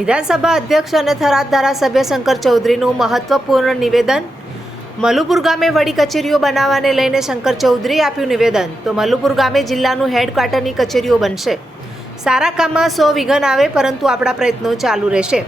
વિધાનસભા અધ્યક્ષ અને થરાદ ધારાસભ્ય શંકર ચૌધરીનું મહત્વપૂર્ણ નિવેદન. મલુપુર ગામે વડી કચેરીઓ બનાવવાને લઈને શંકર ચૌધરીએ આપ્યું નિવેદન. તો મલુપુર ગામે જિલ્લાનું હેડક્વાર્ટરની કચેરીઓ બનશે. સારા કામમાં સો વિઘન આવે, પરંતુ આપણા પ્રયત્નો ચાલુ રહેશે.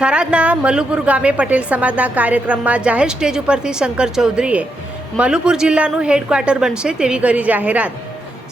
થરાદના મલુપુર ગામે પટેલ સમાજના કાર્યક્રમમાં જાહેર સ્ટેજ ઉપરથી શંકર ચૌધરીએ મલુપુર જિલ્લાનું હેડક્વાર્ટર બનશે તેવી કરી જાહેરાત.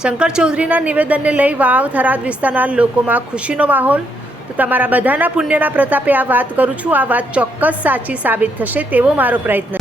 શંકર ચૌધરીના નિવેદનને લઈ વાવ, થરાદ વિસ્તારના લોકોમાં ખુશીનો માહોલ તો તમારા બધાના પુણ્યના પ્રતાપે આ વાત કરું છું. આ વાત ચોક્કસ સાચી સાબિત થશે તેવો મારો પ્રયત્ન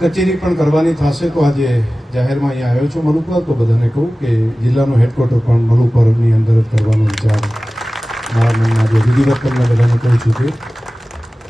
કચેરી પણ કરવાની થશે તો આજે જાહેરમાં અહીંયા આવ્યો છું મલુપર તો બધાને કહું કે જિલ્લાનું હેડક્વાર્ટર પણ મલુપરની અંદર જ કરવાનો વિચાર મારા મનમાં આજે વિધિવત તમને બધાને કહું છું કે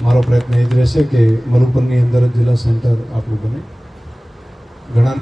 મારો પ્રયત્ન એ જ રહેશે કે મલુપરની અંદર જ જિલ્લા સેન્ટર આપણું બને. ઘણા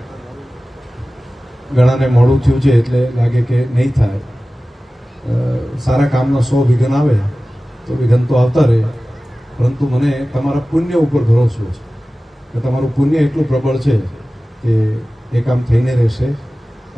ઘણાને મોડું થયું છે એટલે લાગે કે નહીં થાય. સારા કામનો સો વિઘન આવે, તો વિઘન તો આવતા રહે. પરંતુ મને તમારા પુણ્ય ઉપર ભરોસો છે. કે તમારું પુણ્ય એટલું પ્રબળ છે કે એ કામ થઈને રહેશે.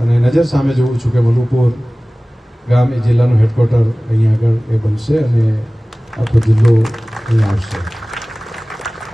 અને નજર સામે જોઉં છું કે વલુપુર ગામ એ જિલ્લાનું હેડક્વાર્ટર અહીંયા આગળ એ બનશે અને આખો જિલ્લો અહીંયા આવશે.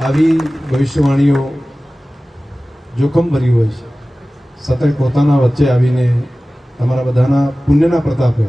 આવી ભવિષ્યવાણીઓ જોખમભરી હોય છે. સતત પોતાના વચ્ચે આવીને તમારા બધાના પુણ્યના પ્રતાપે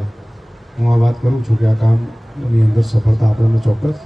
હું આ વાત કરું છું કે આ કામની અંદર સફળતા આપણને ચોક્કસ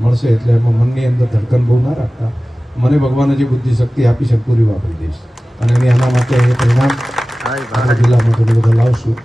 મળશે એટલે એમાં મનની અંદર ધડકન બહુ ના રાખતા. મને ભગવાને જે બુદ્ધિ શક્તિ આપી છે પૂરી વાપરી દઈશ. અને એની આના માટે એ પરિણામ જિલ્લામાં તમે બધા લાવશું.